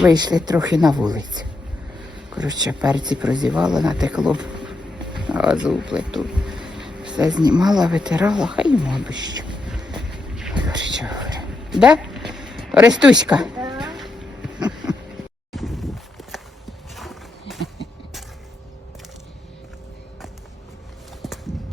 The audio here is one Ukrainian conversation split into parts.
Вийшли трохи на вулицю. Коротше, перці прозівало, натекло на газову плиту. Все знімала, витирала, хай йому аби що. Коротше. Да? Орестуська?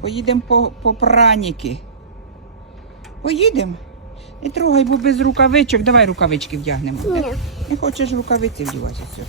Поїдемо по, по праніки. Поїдемо. Не трогай, бо без рукавичок. Давай рукавички вдягнемо. Ні. Не хочеш рукавиці вдівати все.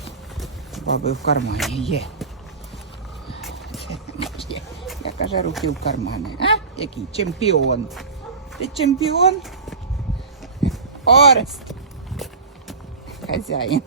Баби в кармані є. Я каже, руки в кармани. А? Який чемпіон. Ти чемпіон? Орест. Хазяїн.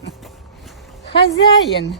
Хазяїн.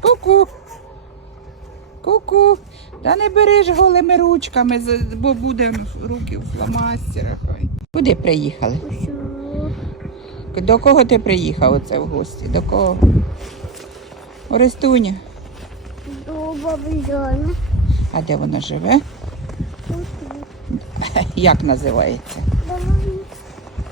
Ку-ку. Ку-ку. Та не береш голими ручками, бо буде руки в фломастерах. Куди приїхали? До кого ти приїхав оце в гості? До кого? Орестуня. До баби Жони. А де вона живе? Як називається?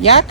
Як?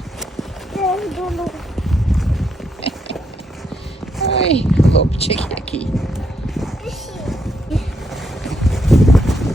Ой, хлопчик який.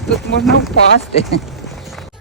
Тут можна впасти.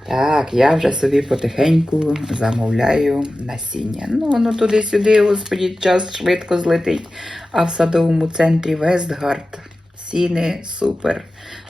Так, я вже собі потихеньку замовляю насіння. Ну, воно туди-сюди, господі, час швидко злетить. А в садовому центрі Вестгард ціни супер.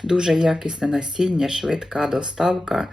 Дуже якісне насіння, швидка доставка.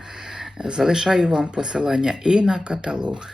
Залишаю вам посилання і на каталог,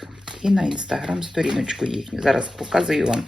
і на інстаграм-сторіночку їхню. Зараз показую вам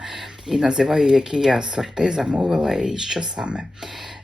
і називаю, які я сорти замовила і що саме.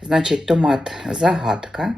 Значить, томат загадка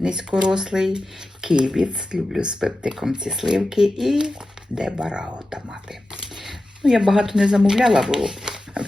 низькорослий, кібіц, люблю з пептиком ці сливки і дебарао томати. Ну, я багато не замовляла, бо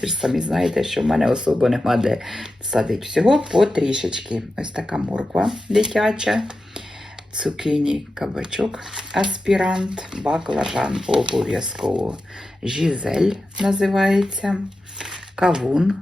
ви ж самі знаєте, що в мене особо нема де садити. Всього по трішечки. Ось така морква дитяча, цукіні, кабачок, аспірант, баклажан обов'язково. Жизель називається, кавун.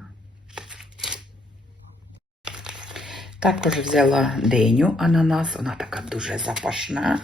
Також взяла диню ананас, вона така дуже запашна.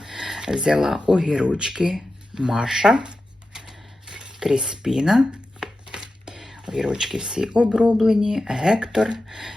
Взяла огірочки Маша, Кріспіна. Огірочки всі оброблені, Гектор.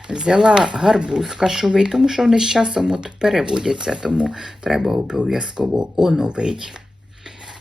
Взяла гарбуз кашовий, тому що вони з часом от переводяться, тому треба обов'язково оновити.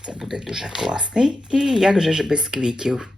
Це буде дуже класний. І як же ж без квітів?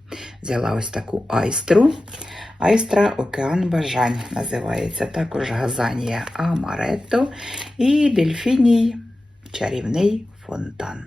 Взяла ось таку айстру. Айстра Океан Бажань називається. Також Газанія Амаретто і Дельфіній Чарівний фонтан.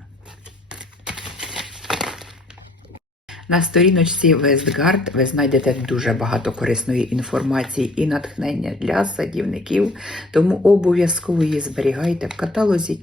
На сторіночці Вестгард ви знайдете дуже багато корисної інформації і натхнення для садівників, тому обов'язково її зберігайте в каталозі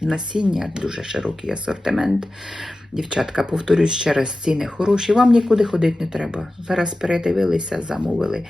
насіння, дуже широкий асортимент. Дівчатка, повторюсь ще раз, ціни хороші. Вам нікуди ходити не треба. Зараз передивилися, замовили.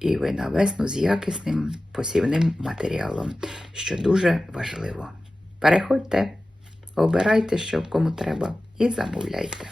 І ви на весну з якісним посівним матеріалом, що дуже важливо. Переходьте, обирайте, що кому треба, і замовляйте.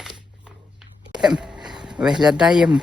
Виглядаємо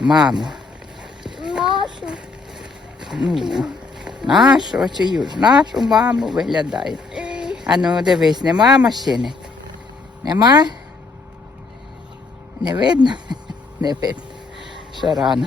маму. Нашу. Ну, нашу, чию ж нашу маму виглядає. А ну дивись, нема машини? Нема? Не видно? Не видно. Що рано.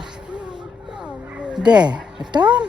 Де? Там?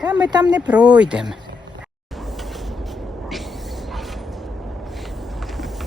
Там ми там не пройдемо.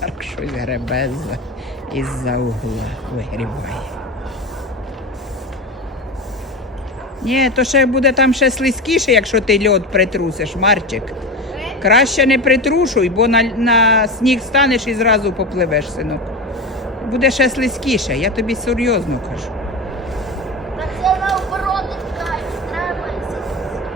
Так щось гребе з- із-за угла вигрібає. Ні, то ще буде там ще слизькіше, якщо ти льод притрусиш, Марчик. Краще не притрушуй, бо на, на сніг станеш і зразу попливеш, синок. Буде ще слизькіше, я тобі серйозно кажу.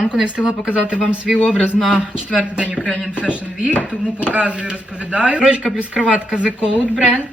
Зранку не встигла показати вам свій образ на четвертий день Ukrainian Fashion Week, тому показую, розповідаю. Сорочка плюс кроватка The Cold бренд.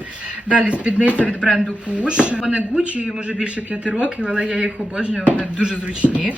Далі спідниця від бренду Push. Вони Gucci, їм уже більше п'яти років, але я їх обожнюю, вони дуже зручні.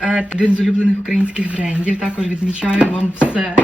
Е, Один з улюблених українських брендів. Також відмічаю вам все.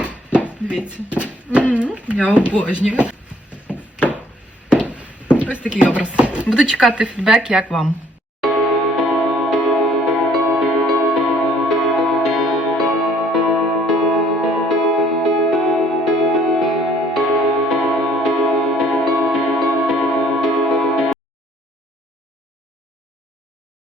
Дивіться. Я обожнюю. Ось такий образ. Буду чекати фідбек, як вам.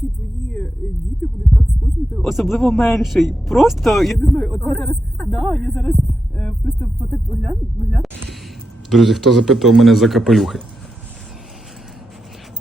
До речі, твої е, діти вони так схожі на. Особливо менший. Просто я не знаю, от я зараз да, я зараз е, просто так погляну. Друзі, хто запитував мене за капелюхи?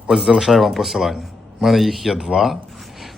Ось залишаю вам посилання. У мене їх є два.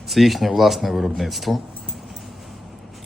Це їхнє власне виробництво.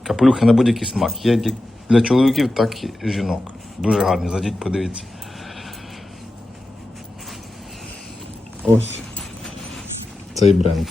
Капелюхи на будь-який смак. Є як для чоловіків, так і жінок. Дуже гарні, зайдіть, подивіться. Ось цей бренд.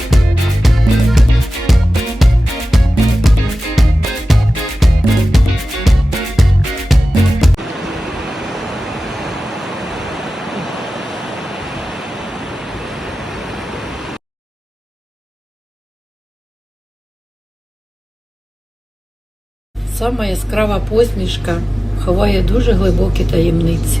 Сама яскрава посмішка ховає дуже глибокі таємниці.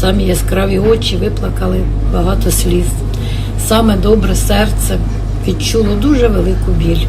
Самі яскраві очі виплакали багато сліз. Саме добре серце відчуло дуже велику біль.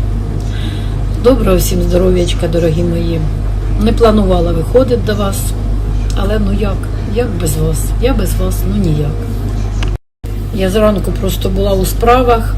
Доброго всім здоров'ячка, дорогі мої. Не планувала виходити до вас, але ну як? Як без вас? Я без вас ну ніяк. Я зранку просто була у справах.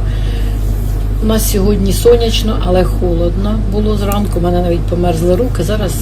У нас сьогодні сонячно, але холодно було зранку. У мене навіть померзли руки. Зараз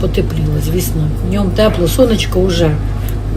потепліло, звісно. Днем тепло, сонечко вже,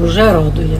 вже радує.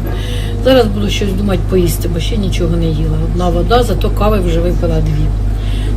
Зараз буду щось думати поїсти, бо ще нічого не їла. Одна вода, зато кави вже випила дві.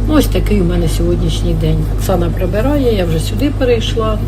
Ну, ось такий у мене сьогоднішній день. Оксана прибирає, я вже сюди перейшла,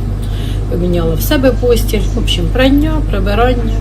поміняла в себе постіль. В общем, прання, прибирання.